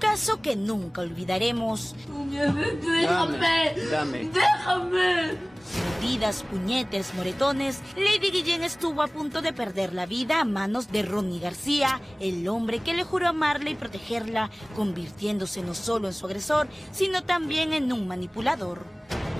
caso que nunca olvidaremos. Déjame, dame. déjame. Mordidas, puñetes, moretones, Lady Guillén estuvo a punto de perder la vida a manos de Ronnie García, el hombre que le juró amarla y protegerla, convirtiéndose no solo en su agresor, sino también en un manipulador.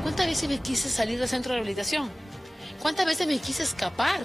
¿Cuántas veces me quise salir del centro de rehabilitación? ¿Cuántas veces me quise escapar?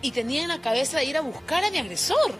Y tenía en la cabeza ir a buscar a mi agresor.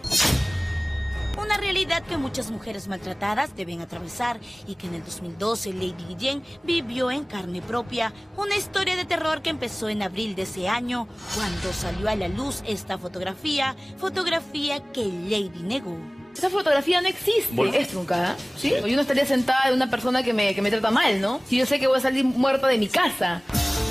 Una realidad que muchas mujeres maltratadas deben atravesar y que en el 2012 Lady Guillén vivió en carne propia. Una historia de terror que empezó en abril de ese año, cuando salió a la luz esta fotografía, fotografía que Lady negó. Esa fotografía no existe. Es truncada. ¿Sí? Yo no estaría sentada de una persona que me, que me trata mal, ¿no? Si yo sé que voy a salir muerta de mi casa.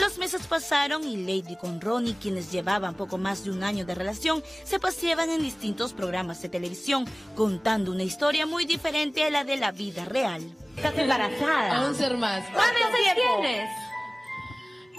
Los meses pasaron y Lady con Ronnie, quienes llevaban poco más de un año de relación, se paseaban en distintos programas de televisión, contando una historia muy diferente a la de la vida real. Estás embarazada. A un ser más. ¿Cuántos tienes?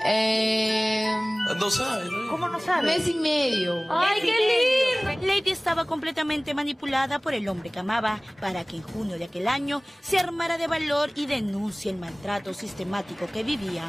Eh... No sabes, ¿no? ¿Cómo no sabes? Mes y medio. ¡Ay, qué lindo! Lady estaba completamente manipulada por el hombre que amaba para que en junio de aquel año se armara de valor y denuncie el maltrato sistemático que vivía.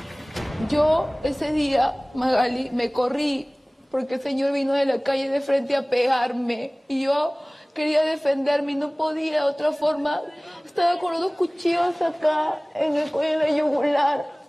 Yo ese día, Magali, me corrí porque el señor vino de la calle de frente a pegarme y yo quería defenderme y no podía de otra forma. Estaba con los dos cuchillos acá en el cuello de yugular,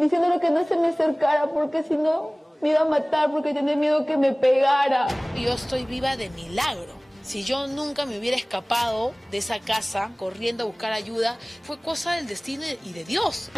diciéndole que no se me acercara porque si no me iba a matar porque tenía miedo que me pegara. Yo estoy viva de milagro. Si yo nunca me hubiera escapado de esa casa corriendo a buscar ayuda, fue cosa del destino y de Dios.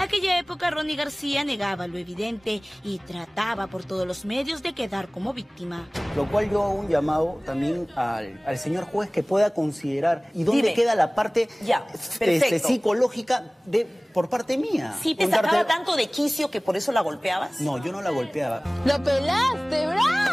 Aquella época Ronnie García negaba lo evidente y trataba por todos los medios de quedar como víctima. Lo cual yo hago un llamado también al, al señor juez que pueda considerar y dónde queda la parte Ya, este, psicológica de por parte mía. ¿Sí te Contarte- sacaba tanto de quicio que por eso la golpeabas? No, yo no la golpeaba. ¡La pelaste, bravo!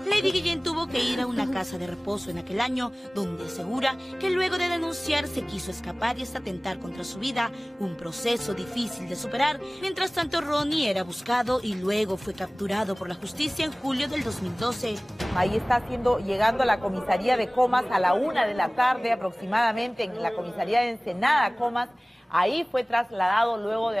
Lady Guillén tuvo que ir a una casa de reposo en aquel año, donde asegura que luego de denunciar se quiso escapar y hasta atentar contra su vida, un proceso difícil de superar. Mientras tanto, Ronnie era buscado y luego fue capturado por la justicia en julio del 2012. Ahí está haciendo, llegando a la comisaría de Comas a la una de la tarde aproximadamente, en la comisaría de Ensenada, Comas. Ahí fue trasladado luego de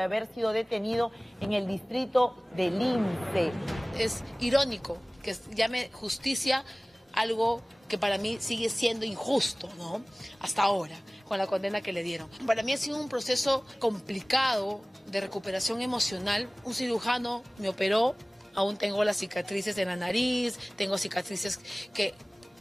haber sido detenido en el distrito de Lince. Es irónico que llame justicia algo que para mí sigue siendo injusto, ¿no? Hasta ahora, con la condena que le dieron. Para mí ha sido un proceso complicado de recuperación emocional. Un cirujano me operó, aún tengo las cicatrices en la nariz, tengo cicatrices que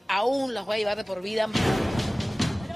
aún las voy a llevar de por vida.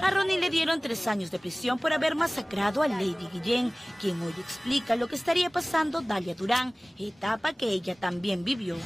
A Ronnie le dieron tres años de prisión por haber masacrado a Lady Guillén, quien hoy explica lo que estaría pasando Dalia Durán, etapa que ella también vivió.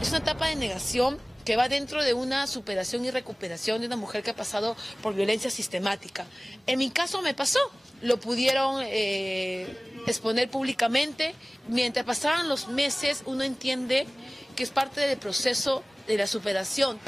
Es una etapa de negación que va dentro de una superación y recuperación de una mujer que ha pasado por violencia sistemática. En mi caso me pasó, lo pudieron eh, exponer públicamente. Mientras pasaban los meses, uno entiende que es parte del proceso de la superación.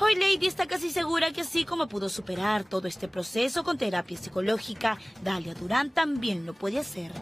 Hoy Lady está casi segura que así como pudo superar todo este proceso con terapia psicológica, Dalia Durán también lo puede hacer.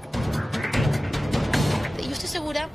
Yo estoy segura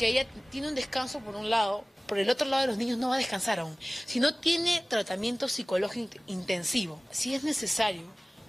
que ella tiene un descanso por un lado, por el otro lado de los niños no va a descansar aún. Si no tiene tratamiento psicológico intensivo, si es necesario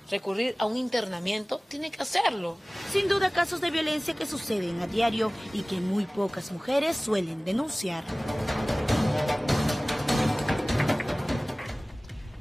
recurrir a un internamiento, tiene que hacerlo. Sin duda casos de violencia que suceden a diario y que muy pocas mujeres suelen denunciar.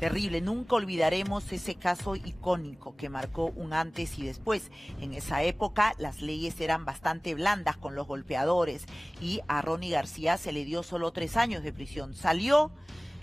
Terrible, nunca olvidaremos ese caso icónico que marcó un antes y después. En esa época las leyes eran bastante blandas con los golpeadores y a Ronnie García se le dio solo tres años de prisión. Salió,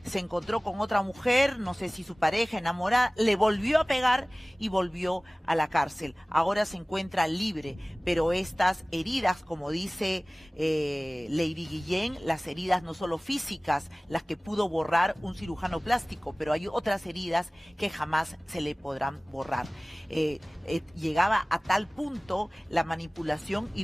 se encontró con otra mujer, no sé si su pareja enamorada, le volvió a pegar y volvió a la cárcel. Ahora se encuentra libre, pero estas heridas, como dice eh, Lady Guillén, las heridas no solo físicas, las que pudo borrar un cirujano plástico, pero hay otras heridas que jamás se le podrán borrar. Eh, eh, llegaba a tal punto la manipulación y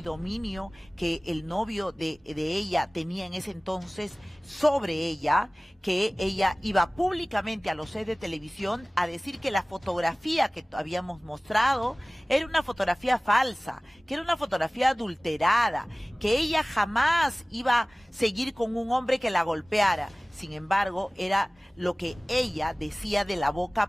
dominio que el novio de, de ella tenía en ese entonces sobre ella que ella iba públicamente a los sets de televisión a decir que la fotografía que habíamos mostrado era una fotografía falsa, que era una fotografía adulterada, que ella jamás iba a seguir con un hombre que la golpeara. Sin embargo, era lo que ella decía de la boca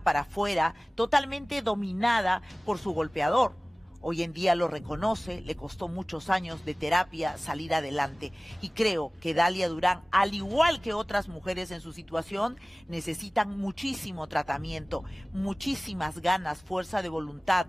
para afuera, totalmente dominada por su golpeador. Hoy en día lo reconoce, le costó muchos años de terapia salir adelante. Y creo que Dalia Durán, al igual que otras mujeres en su situación, necesitan muchísimo tratamiento, muchísimas ganas, fuerza de voluntad,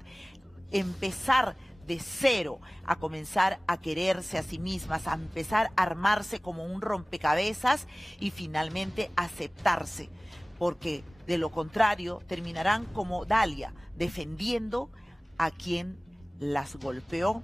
empezar de cero a comenzar a quererse a sí mismas, a empezar a armarse como un rompecabezas y finalmente aceptarse, porque de lo contrario terminarán como Dalia, defendiendo a quien las golpeó